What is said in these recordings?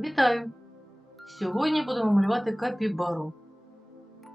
Вітаю! Сьогодні будемо малювати капібару.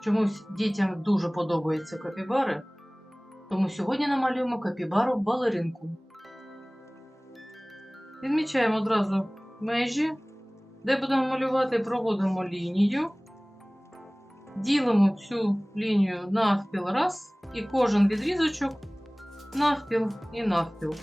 Чомусь дітям дуже подобаються капібари, тому сьогодні намалюємо капібару балеринку. Відмічаємо одразу межі, де будемо малювати, проводимо лінію, ділимо цю лінію навпіл раз, і кожен відрізочок навпіл і навпіл.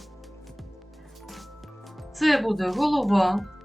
Це буде голова.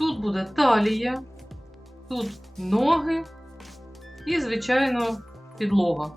Тут буде талія, тут ноги і, звичайно, підлога.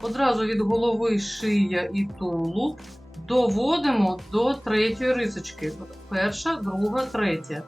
Одразу від голови шия і тулуб доводимо до третьої рисочки. Перша, друга, третя.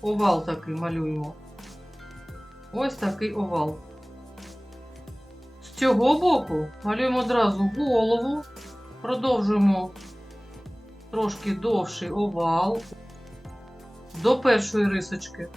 Овал такий малюємо. Ось такий овал. З цього боку малюємо одразу голову, продовжуємо трошки довший овал до першої рисочки.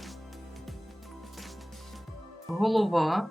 Голова.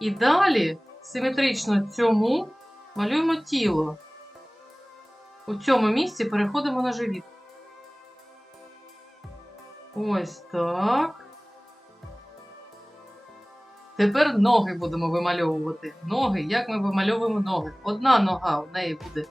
І далі симетрично цьому малюємо тіло. У цьому місці переходимо на живіт. Ось так. Тепер ноги будемо вимальовувати. Ноги, як ми вимальовуємо ноги? Одна нога в неї буде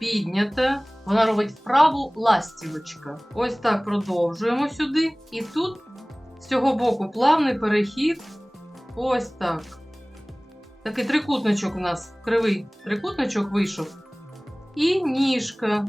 піднята. Вона робить вправу ластівочка. Ось так продовжуємо сюди. І тут з цього боку плавний перехід. Ось так. Такий трикутничок у нас кривий трикутничок вийшов. І ніжка.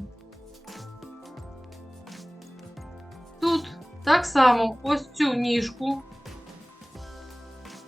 Тут так само ось цю ніжку.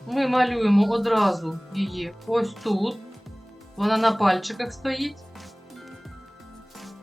Ми малюємо одразу її ось тут. Вона на пальчиках стоїть.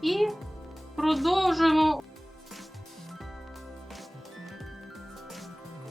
І продовжуємо.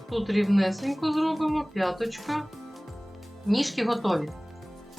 Тут рівнесенько зробимо, п'яточка. Ніжки готові.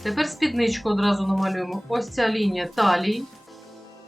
Тепер спідничку одразу намалюємо. Ось ця лінія талії.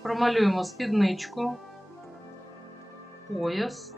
Промалюємо спідничку, пояс.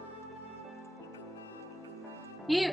І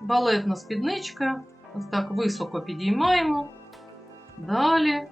балетна спідничка. Ось так високо підіймаємо. Далі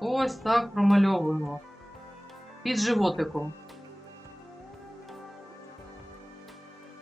ось так промальовуємо під животиком.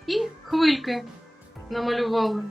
І хвильки намалювали.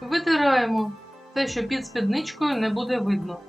Витираємо те, що під спідничкою не буде видно.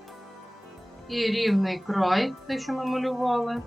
І рівний край, те, що ми малювали,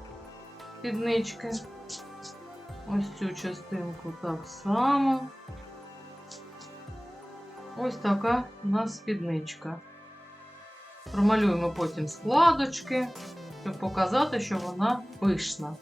спіднички. Ось цю частинку так само. Ось така у нас спідничка. Промалюємо потім складочки, щоб показати, що вона пишна.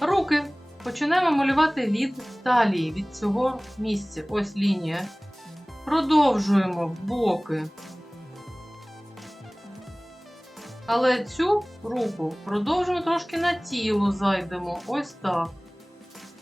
Руки. Починаємо малювати від талії, від цього місця. Ось лінія. Продовжуємо в боки. Але цю руку продовжуємо трошки на тіло зайдемо. Ось так.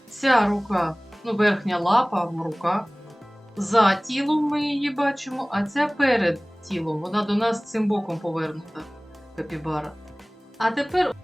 Ця рука, ну, верхня лапа рука. За тілом ми її бачимо, а ця перед тілом. Вона до нас цим боком повернута, капібара. А тепер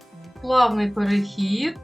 плавний перехід.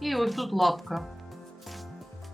І ось тут лапка.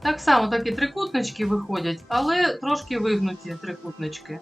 Так само такі трикутнички виходять, але трошки вигнуті трикутнички.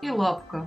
І лапка.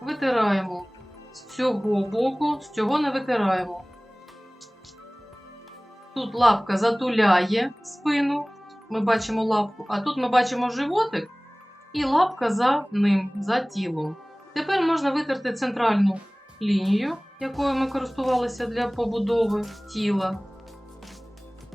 Витираємо з цього боку, з цього не витираємо. Тут лапка затуляє спину, ми бачимо лапку, а тут ми бачимо животик і лапка за ним, за тілом. Тепер можна витерти центральну лінію, якою ми користувалися для побудови тіла.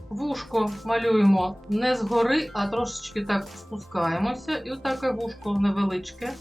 Вушко малюємо не згори, а трошечки так спускаємося. І отаке вушко невеличке.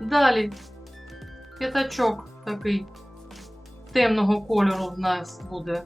Далі п'ятачок такий темного кольору в нас буде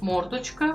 мордочка.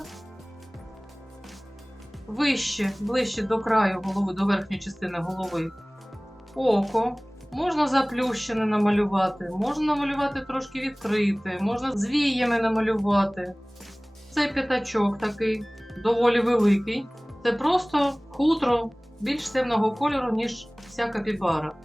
Вище, ближче до краю голови, до верхньої частини голови. Око. Можна заплющене намалювати, можна намалювати трошки відкрите, можна з віями намалювати. Цей п'ятачок такий доволі великий. Це просто хутро більш темного кольору, ніж вся капібара.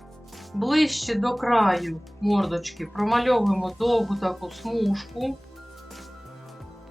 Ближче до краю мордочки промальовуємо довгу таку смужку.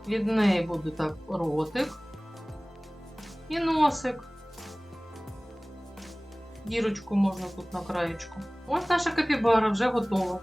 Від неї буде так ротик і носик. дірочку можна тут на краєчку. Ось наша капібара вже готова.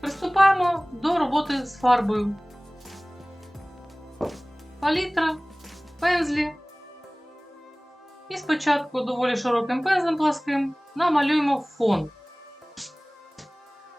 Приступаємо до роботи з фарбою. Палітра, пензлі. І спочатку доволі широким пензлем пласким намалюємо фон.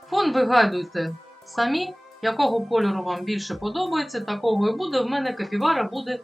Фон вигадуйте самі, якого кольору вам більше подобається, такого і буде. В мене капівара буде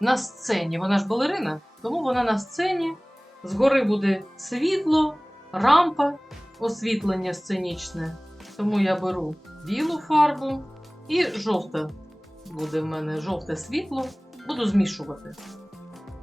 на сцені. Вона ж балерина, тому вона на сцені. Згори буде світло, рампа, освітлення сценічне. Тому я беру білу фарбу і жовта буде в мене жовте світло. Буду змішувати.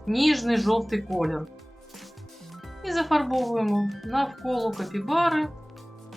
Ніжний жовтий колір. І зафарбовуємо навколо капібари.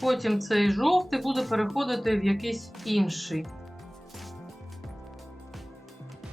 Потім цей жовтий буде переходити в якийсь інший.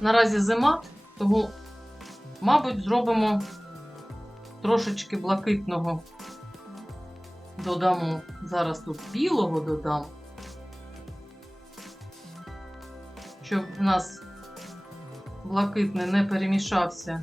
Наразі зима, тому, мабуть, зробимо трошечки блакитного додамо. Зараз тут білого додам, щоб в нас блакитний не перемішався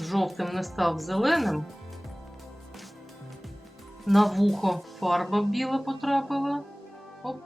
жовтим, не став зеленим. На вухо фарба біла потрапила. Оп.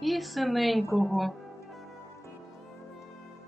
І синенького.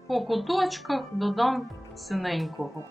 По куточках додам синенького.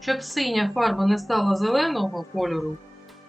Щоб синя фарба не стала зеленого кольору,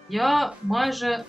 я майже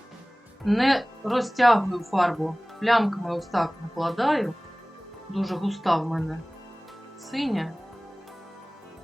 не розтягую фарбу. Плямками ось так накладаю. Дуже густа в мене синя.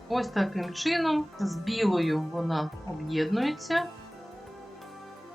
Ось таким чином з білою вона об'єднується.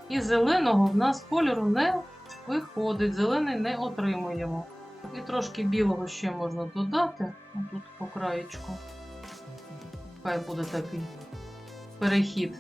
І зеленого в нас кольору не виходить, зелений не отримуємо. І трошки білого ще можна додати, тут по краєчку. Хай буде такий перехід.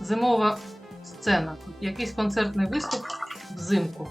Зимова сцена. Якийсь концертний виступ взимку.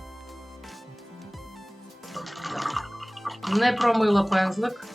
Не промила пензлик.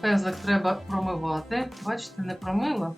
Пензлик треба промивати. Бачите, не промила.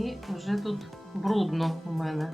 І вже тут брудно у мене.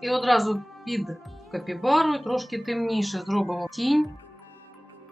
І одразу під капібарою трошки темніше зробимо тінь,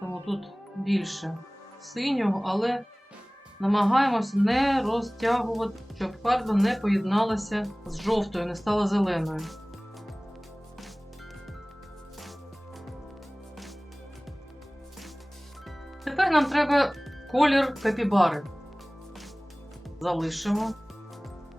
тому тут більше синього, але намагаємось не розтягувати, щоб фарба не поєдналася з жовтою, не стала зеленою. Тепер нам треба колір капібари. Залишимо.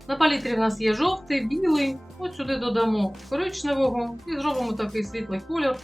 На палітрі в нас є жовтий, білий. От сюди додамо коричневого і зробимо такий світлий колір.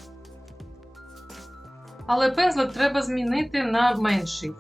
Але пензлик треба змінити на менший.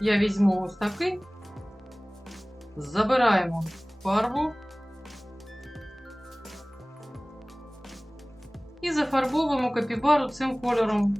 Я візьму ось такий, забираємо фарбу і зафарбовуємо капібару цим кольором.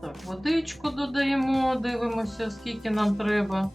Так, водичку додаємо, дивимося, скільки нам треба.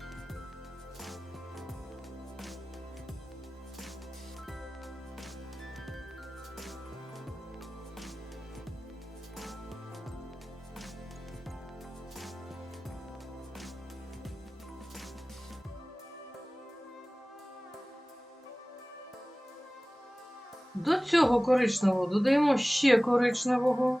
До цього коричневого додаємо ще коричневого.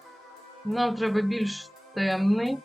Нам треба більш темний.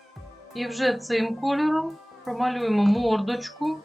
І вже цим кольором промалюємо мордочку.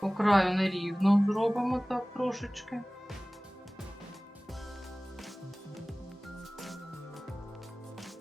По краю нерівно зробимо так трошечки.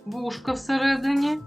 Вушка всередині.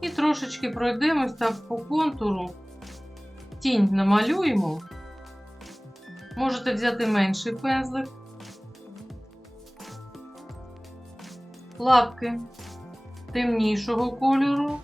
І трошечки пройдемось так по контуру. Тінь намалюємо. Можете взяти менший пензлик. Лапки. темнішого кольору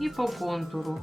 і по контуру.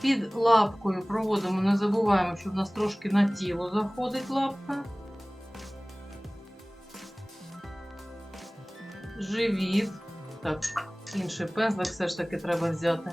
Під лапкою проводимо, не забуваємо, що в нас трошки на тіло заходить лапка. Живіт. Так, інший пензлик все ж таки треба взяти.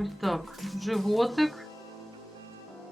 Ось так, животик.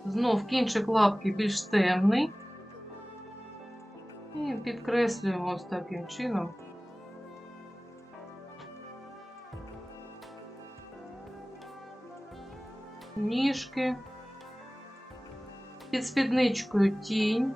Знов кінчик лапки більш темний. І підкреслюємо ось таким чином. Ніжки. Під спідничкою тінь.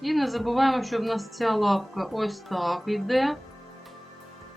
І не забуваємо, що в нас ця лапка ось так йде.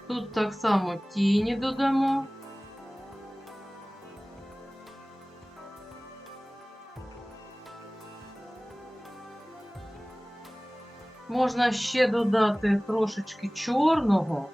Тут так само тіні додамо. Можна ще додати трошечки чорного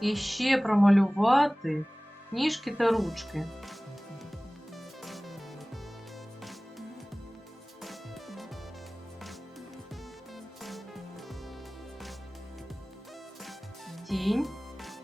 і ще промалювати ніжки та ручки.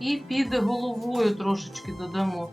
І під головою трошечки додамо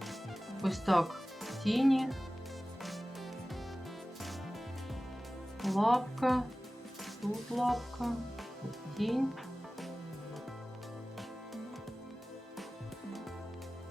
ось так тіні, лапка, тут лапка, тінь.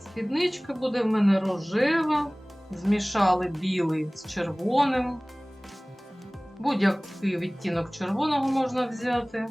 Спідничка буде в мене рожева. Змішали білий з червоним. Будь-який відтінок червоного можна взяти.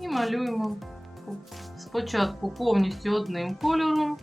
І малюємо спочатку повністю одним кольором.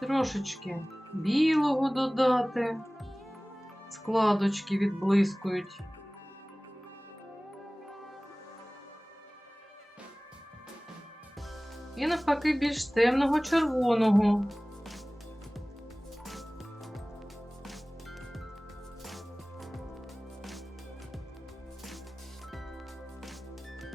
Трошечки білого додати, складочки відблискують. І навпаки більш темного червоного.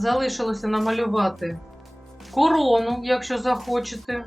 Залишилося намалювати корону, якщо захочете.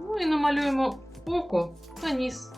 Ну і намалюємо око та ніс.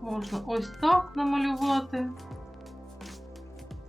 Можна ось так намалювати.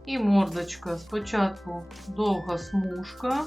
І мордочка. Спочатку довга смужка.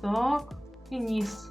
Так, і ніс.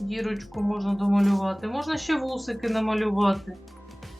Дірочку можна домалювати. Можна ще вусики намалювати.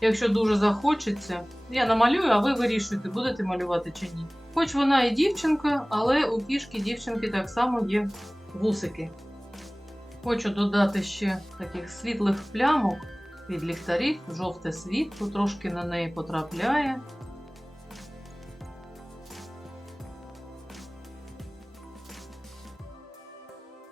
Якщо дуже захочеться, я намалюю, а ви вирішуєте, будете малювати чи ні. Хоч вона і дівчинка, але у кішки дівчинки так само є вусики. Хочу додати ще таких світлих плямок від ліхтарів, жовте світло, трошки на неї потрапляє.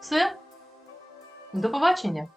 Все. До побачення!